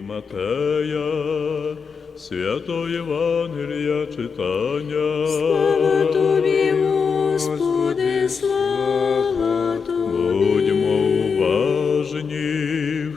Матея, святого Євангелія читання. Слава тобі, Господи, слава тобі. Будьмо уважні.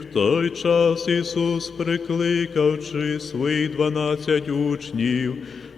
В той час Ісус, прикликавши своїх дванадцять учнів,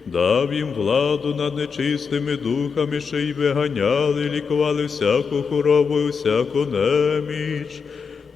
дав їм владу над нечистими духами, що й виганяли, лікували всяку хворобу всяку неміч.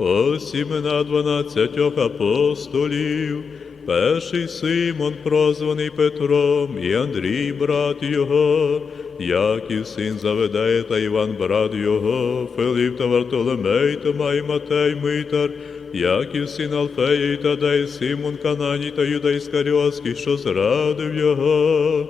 Ось імена дванадцятьох апостолів. Перший Симон, прозваний Петром, і Андрій, брат його, Яків, син Заведея та Іван, брат його, Филип та Вартоломей, Тома і Матей, Митар, Яків, син Алфея і Тадей, Симон Кананій та Юда Іскаріотський, що зрадив його.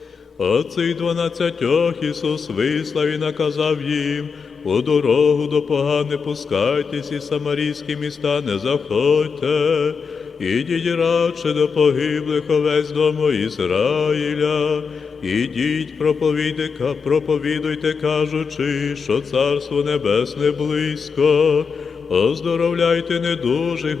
Оцих дванадцятьох Ісус вислав і наказав їм, у дорогу до поган не пускайтесь, і самарійські міста не заходьте, ідіть радше до погиблих овець дому Ізраїля, ідіть, проповідуйте, проповідуйте, кажучи, що Царство Небесне близько. Оздоровляйте недужих,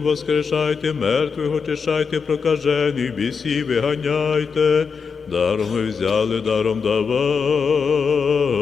воскрешайте мертвих, очищайте прокажених, бісів виганяйте, даром ви взяли, даром давайте.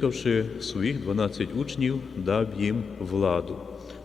Прикликавши своїх дванадцять учнів, дав їм владу.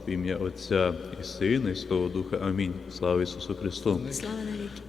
В ім'я Отця і Сина, і Святого Духа. Амінь. Слава Ісусу Христу. Слава.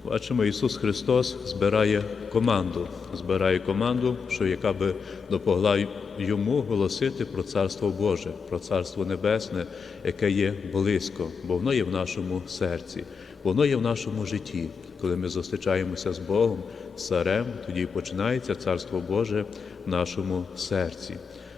Бачимо, Ісус Христос збирає команду, збирає команду, що яка би допомогла йому голосити про Царство Боже, про Царство Небесне, яке є близько, бо воно є в нашому серці, воно є в нашому житті. Коли ми зустрічаємося з Богом, царем, тоді починається Царство Боже в нашому серці.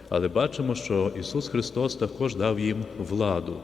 Але бачимо, що Ісус Христос також дав їм владу,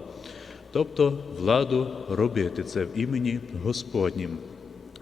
тобто владу робити це в імені Господнім.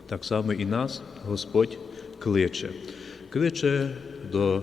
Так само і нас Господь кличе, кличе до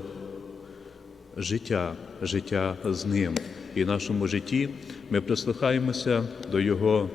життя, життя з ним. І в нашому житті ми прислухаємося до Його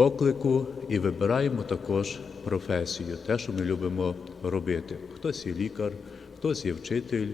поклику і вибираємо також професію, те, що ми любимо робити. Хтось є лікар, хтось є вчитель,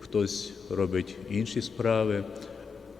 хтось робить інші справи.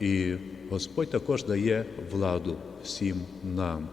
І Господь також дає владу всім нам.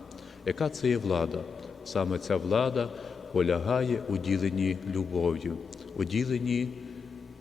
Яка це є влада? Саме ця влада полягає у діленні любов'ю, у діленні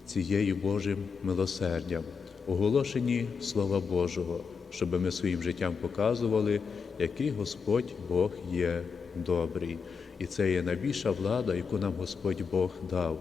цією Божим милосердям, оголошенні Слова Божого, щоб ми своїм життям показували, який Господь Бог є добрий. І це є найбільша влада, яку нам Господь Бог дав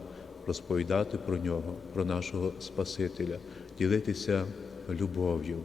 розповідати про нього, про нашого Спасителя, ділитися любов'ю.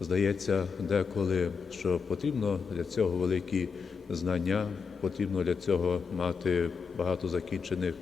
Здається, деколи, що потрібно для цього великі знання, потрібно для цього мати багато закінчених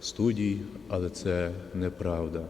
студій, але це неправда.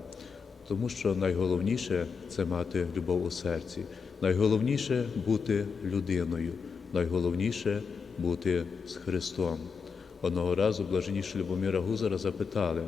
Тому що найголовніше це мати любов у серці. Найголовніше бути людиною, найголовніше бути з Христом. Одного разу блаженіше Любомира Гузара запитали,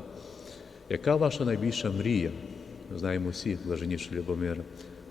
яка ваша найбільша мрія? Знаємо всі блаженіше Любомира.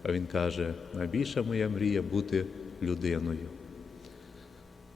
А він каже: найбільша моя мрія бути людиною.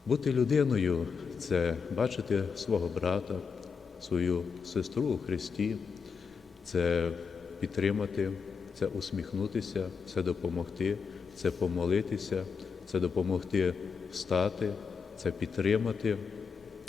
Бути людиною це бачити свого брата, свою сестру у Христі, це підтримати, це усміхнутися, це допомогти, це помолитися, це допомогти встати, це підтримати,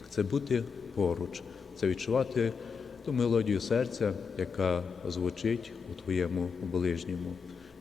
це бути поруч, це відчувати ту мелодію серця, яка звучить у твоєму ближньому,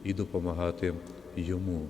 і допомагати йому.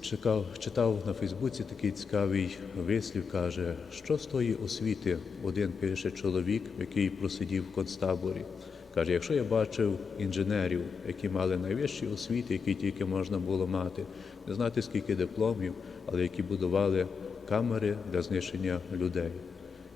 Чекав, читав на Фейсбуці такий цікавий вислів, каже, що з тої освіти один пише чоловік, який просидів в концтаборі. Каже, якщо я бачив інженерів, які мали найвищі освіти, які тільки можна було мати, не знати скільки дипломів, але які будували камери для знищення людей.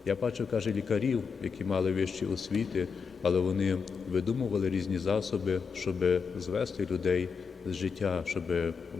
Я бачив, каже, лікарів, які мали вищі освіти, але вони видумували різні засоби, щоб звести людей з життя, щоб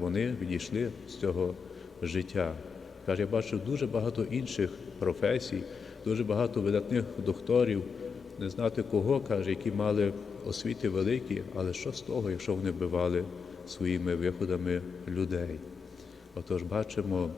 вони відійшли з цього життя. Каже, я бачив дуже багато інших професій, дуже багато видатних докторів, не знати кого, каже, які мали освіти великі, але що з того, якщо вони вбивали своїми виходами людей? Отож, бачимо,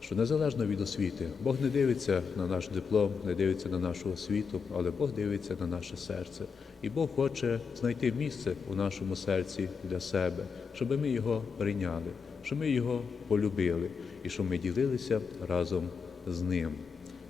що незалежно від освіти, Бог не дивиться на наш диплом, не дивиться на нашу освіту, але Бог дивиться на наше серце. І Бог хоче знайти місце у нашому серці для себе, щоб ми його прийняли, щоб ми його полюбили і щоб ми ділилися разом з ним.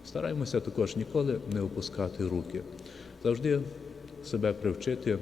Стараємося також ніколи не опускати руки, завжди себе привчити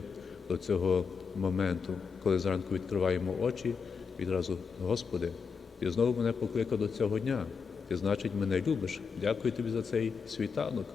до цього моменту, коли зранку відкриваємо очі, відразу, Господи, ти знову мене покликав до цього дня. Ти, значить, мене любиш. Дякую тобі за цей світанок.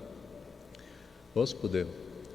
Господи,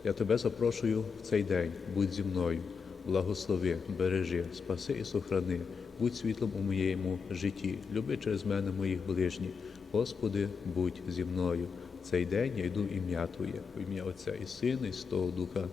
я тебе запрошую в цей день, будь зі мною, благослови, бережи, спаси і сохрани, будь світлом у моєму житті, люби через мене моїх ближніх. Господи, будь зі мною. Цей день я йду ім'я Твоє, в ім'я Отця і Сина, і Святого Духа.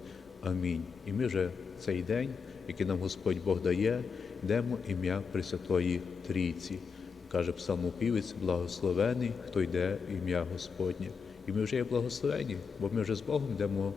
Амінь. І ми вже цей день, який нам Господь Бог дає, йдемо ім'я Пресвятої Трійці. Каже псалмопівець, благословений, хто йде в ім'я Господнє. І ми вже є благословені, бо ми вже з Богом йдемо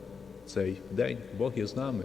цей день. Бог є з нами,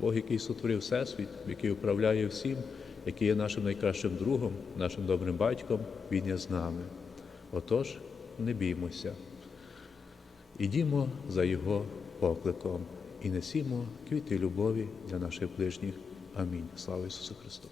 Бог, який сотворив всесвіт, який управляє всім, який є нашим найкращим другом, нашим добрим батьком, Він є з нами. Отож, не біймося. Ідімо за Його покликом і несімо квіти любові для наших ближніх. Амінь. Слава Ісусу Христу!